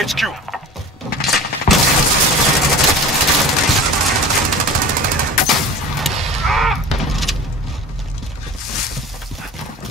HQ.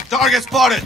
Target spotted!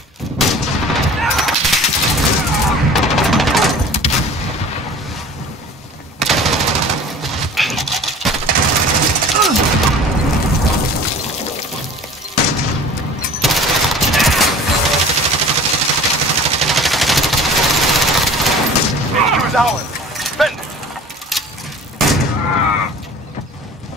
HQ is ours. Defend it.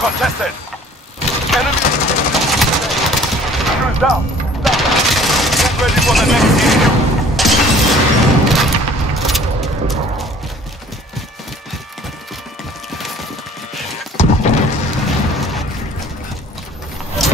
Contested. Enemy. HQ is down. Down. Get ready for the next HQ.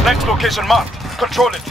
Next location marked. Control it.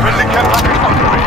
Friendly care package on the way.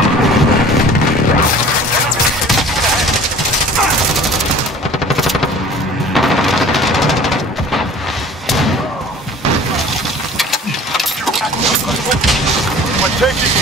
We're taking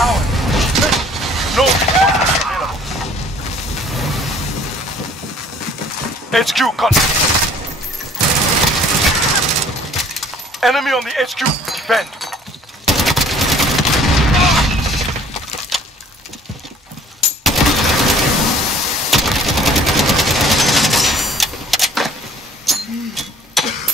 Down. No. HQ contact. Enemy on the HQ. Defend.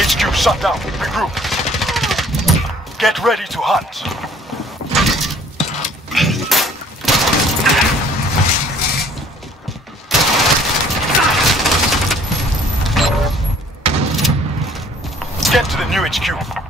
HQ shut down. Regroup. Get ready to hunt. Get to the new HQ.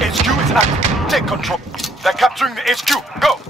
HQ is active. Take control. They're capturing the HQ. Go.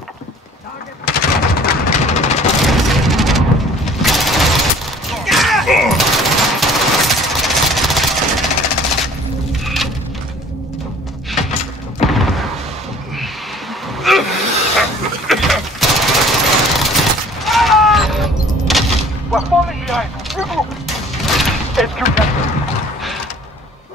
We're falling behind.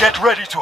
Get ready to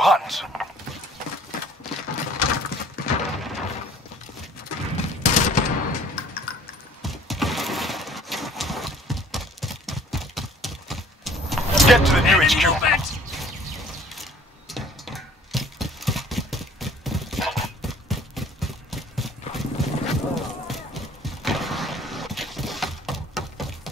the HQ.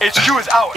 HQ is out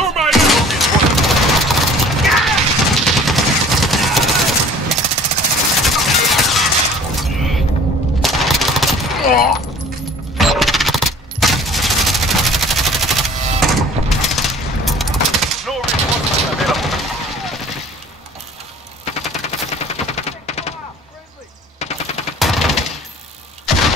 reinforcements available.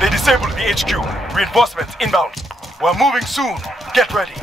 They disabled the HQ. Reinforcements inbound. We're moving soon. Get ready.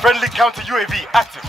Friendly counter UAV active.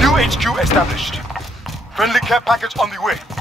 New HQ established. Friendly care package on the way.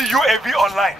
Friendly UAV online.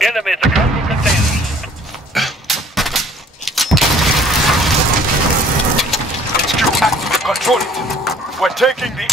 Enemy at the cargo containers. HQ active. Control it. We're taking the...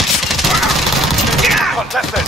Contested.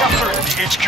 Capturing the HQ.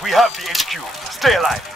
We have the HQ. Stay alive.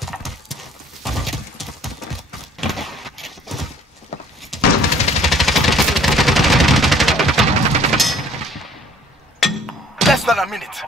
Than a minute.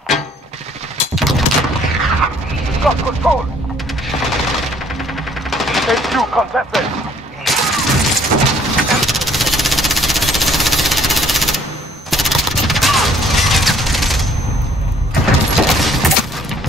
Got control. HQ contested.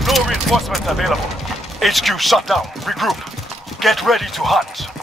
No reinforcements available. HQ shut down. Regroup. Get ready to hunt.